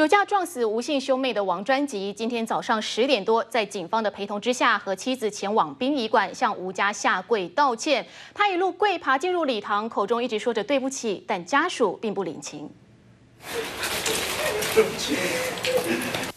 酒驾撞死吴姓兄妹的王专吉，今天早上十点多，在警方的陪同之下，和妻子前往殡仪馆向吴家下跪道歉。他一路跪爬进入礼堂，口中一直说着对不起，但家属并不领情。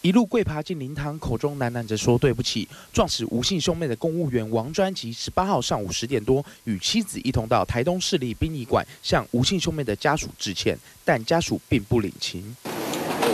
一路跪爬进灵堂，口中喃喃着说对不起。撞死吴姓兄妹的公务员王专吉，十八号上午十点多，与妻子一同到台东市立殡仪馆向吴姓兄妹的家属致歉，但家属并不领情。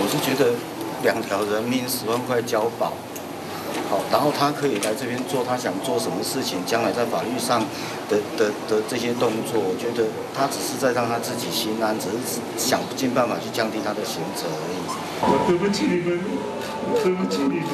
我是觉得两条人命十万块交保，好，然后他可以来这边做他想做什么事情，将来在法律上的的的这些动作，我觉得他只是在让他自己心安，只是想尽办法去降低他的刑责而已。我对不起你们，对不起你们。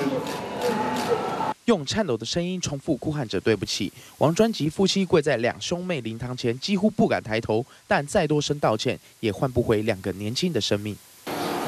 用颤抖的声音重复哭喊着对不起。王专辑夫妻跪在两兄妹灵堂前，几乎不敢抬头，但再多声道歉也换不回两个年轻的生命。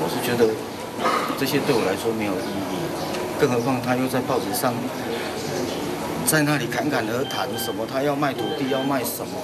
我是觉得这些对我来说没有意义，更何况他又在报纸上在那里侃侃而谈什么，他要卖土地要卖什么。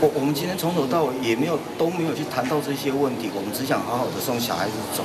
我我们今天从头到尾也没有都没有去谈到这些问题，我们只想好好的送小孩子走。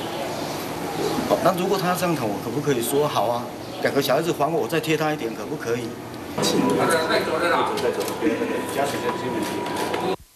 好，那如果他这样谈，我可不可以说好啊？两个小孩子还我，我再贴他一点，可不可以？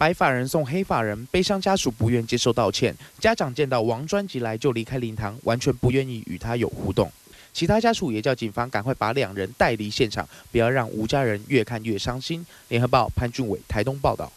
白发人送黑发人，悲伤家属不愿接受道歉。家长见到王专辑来就离开灵堂，完全不愿意与他有互动。其他家属也叫警方赶快把两人带离现场，不要让吴家人越看越伤心。联合报潘俊伟台东报道。